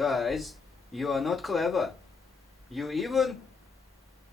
guys, you are not clever. You even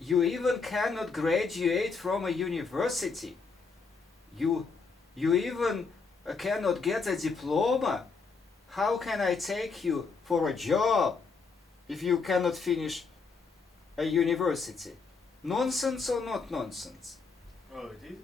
you even cannot graduate from a university. You you even uh, cannot get a diploma. How can I take you for a job if you cannot finish a university? Nonsense or not nonsense? Oh, it is?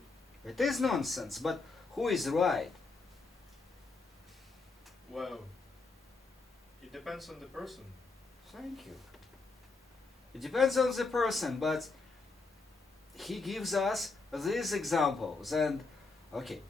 It is nonsense, but who is right? Well, depends on the person. Thank you. It depends on the person, but he gives us these examples. And okay,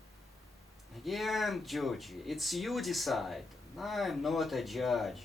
again, Georgie, it's you decide. I'm not a judge.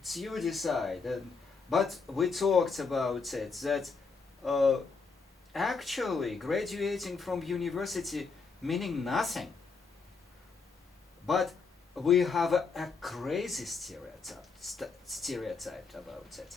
It's you decide. And, but we talked about it that uh, actually graduating from university meaning nothing. But we have a, a crazy stereotype, st- stereotype about it.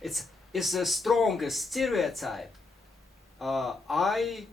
It's it's the strongest stereotype. Uh, I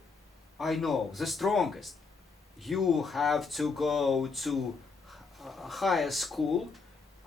I know the strongest. You have to go to higher school.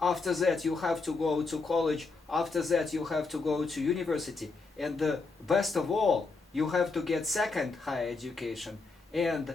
After that, you have to go to college. After that, you have to go to university. And the best of all, you have to get second higher education. And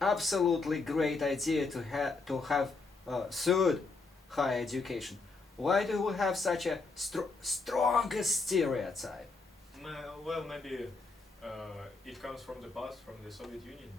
absolutely great idea to have to have uh, third higher education. Why do we have such a str- strongest stereotype? Well, maybe uh, it comes from the past, from the Soviet Union.